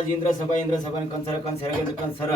इंद्र सभा इंद्र सभा कंसर कंसर कंसर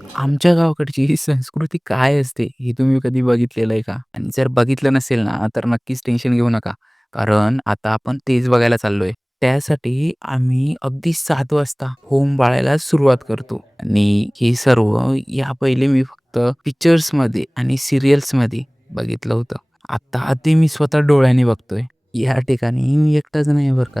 आमच्या गावाकडची ही संस्कृती काय असते हे तुम्ही कधी बघितलेलं आहे का? आणि जर बघितलं नसेल ना, तर नक्कीच टेन्शन घेऊ नका. कारण आता आपण तेच बघायला चाललोय. त्यासाठी आम्ही अगदी 7:00 वाजता होम बाळायला सुरुवात करतो आणि हे सर्व या पहिले मी फक्त पिक्चर्समध्ये आणि सीरियल्समध्ये बघितलं होतं. आता ते मी स्वतः डोळ्याने बघतोय. या ठिकाणी मी एकटाच नाही बरं का,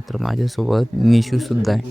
तर माझ्यासोबत निशू सुद्धा आहे.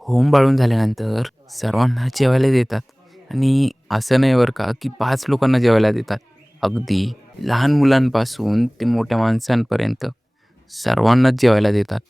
होम बाळून झाल्यानंतर सर्वांना जेवायला देतात आणि असं नाही बरं का, की पाच लोकांना जेवायला देतात. अगदी लहान मुलांपासून ते मोठ्या माणसांपर्यंत सर्वांनाच जेवायला देतात.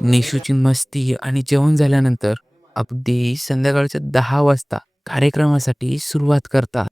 निशूची मस्ती आणि जेवण झाल्यानंतर अगदी संध्याकाळच्या दहा वाजता कार्यक्रमासाठी सुरुवात करतात.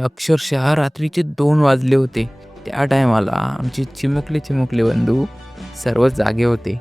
आणि अक्षरशः रात्रीचे दोन वाजले होते. त्या टायमाला आमचे चिमुकले चिमुकले बंधू सर्व जागे होते.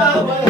Yahweh.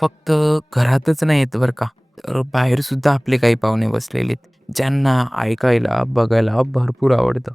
फक्त घरातच नाही येत बरं का. तर बाहेर सुद्धा आपले काही पाहुणे बसलेले आहेत. ज्यांना ऐकायला बघायला भरपूर आवडतं.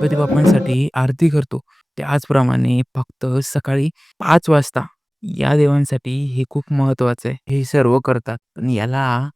गणपती बाप्पांसाठी आरती करतो त्याचप्रमाणे फक्त सकाळी पाच वाजता या देवांसाठी हे खूप महत्वाचं आहे. हे सर्व करतात. पण याला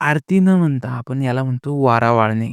आरती न म्हणता आपण याला म्हणतो वारा वाळणे.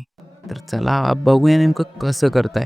तर चला बघूया नेमकं कसं करताय.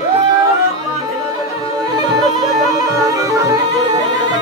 Thank you.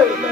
Oh!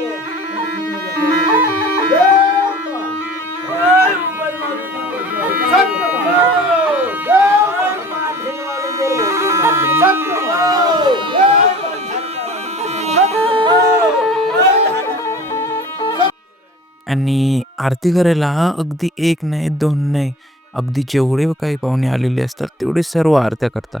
आणि आरती करायला अगदी एक नाही, दोन नाही, अगदी जेवढे काही पाहुणे आलेले असतात तेवढे सर्व आरत्या करतात.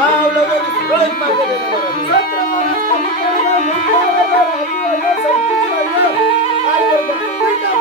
Pablo, Dios, Padre de nosotros, nos Ay,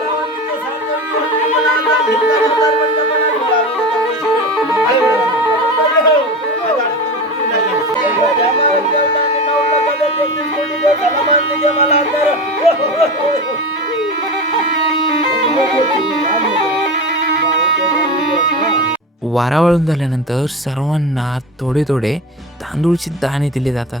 वारा वळून झाल्यानंतर सर्वांना थोडे थोडे तांदूळचे दाणे दिले जातात.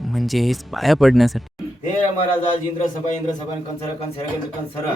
म्हणजेच पाया पडण्यासाठी. हे महाराजा आज इंद्र सभा इंद्र सभा कंसरा कंसर केंद्र कंसरा.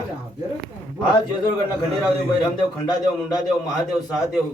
आज जेजूरकडनं खंडेरावदेव बैरामदेव खंडादेव मुंडादेव महादेव सहादेव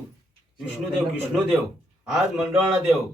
विष्णुदेव कृष्णुदेव आज मंडळना देव.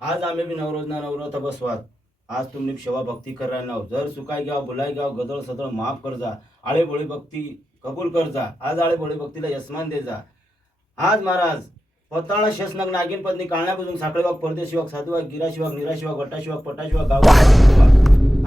आज आम्ही बी नवरोजना नवरथ बसवात. आज तुम्ही सेवा भक्ती करायला नाव जर सुकाय गाव बुलाय गाव गदळ सदळ माफ कर जा आळेबोळी भक्ती कबूल कर जा आज आळे भक्तीला यस्मान दे जा आज महाराज पताळा शेषनाग नागिन पत्नी काळण्यापासून साखळेवाग परदेशिवाग साधुवाग गिराशिवाग निराशिवाग गटाशिवाग पटाशिवाग गाव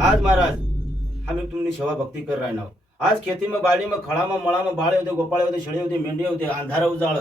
आज महाराज आम्ही तुम्ही सेवा भक्ती कर राहणार आज खेती मग बाड़ी मग खळा मग मळा मग बाळे होते गोपाळे होते शेळे होते मेंढे होते अंधारा उजाळ.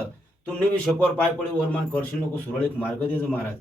तुम्ही बी शेकोर पाय पडू वरमान करशील नको सुरळीत मार्ग देजो महाराज.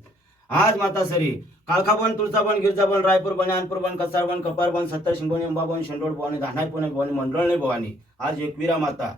आज माता सरी काळखाबन तुळसाबन गिरजाबन रायपूर बन अनपूर बन कसारबन कपारबन सत्तर शिंगोणी अंबाबन शेंडोड भवानी धानाई पुणे भवानी मंडळणे भवानी आज एकवीरा माता.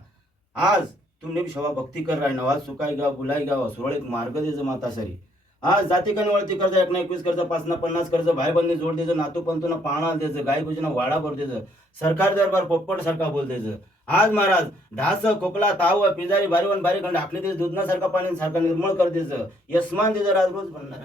आज तुमने भी शोभा भक्ती कर राय नवाज सुकाई गाव बुलाई गाव सुरळीत मार्ग देज माता सरी. आज जाती कन वळती कर्ज एक एकवीस कर्ज पाच ना पन्नास कर्ज भाईबंदी जोड देज नातू पंतून पाणा देज गाय गुजना वाडा भर देज सरकार दरबार पोपट सारखा बोल देज आज महाराज ढास खोकला ताव पिजारी बारीवन बारी खंड आपले ते दुधना सारखा पाणी सारखा निर्मळ कर देज यस्मान देज आज रोज म्हणणार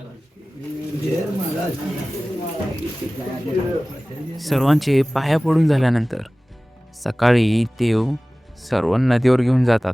सर्वांचे पाया पडून झाल्यानंतर सकाळी देव सर्व नदीवर घेऊन जातात.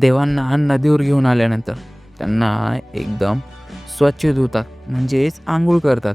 देवांना नदीवर घेऊन आल्यानंतर त्यांना एकदम स्वच्छ धुतात म्हणजेच आंघोळ करतात.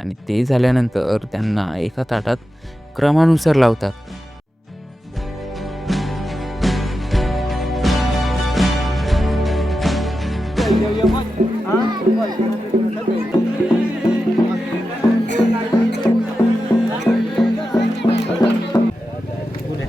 आणि ते झाल्यानंतर त्यांना एका ताटात क्रमानुसार लावतात.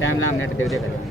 टाइम ला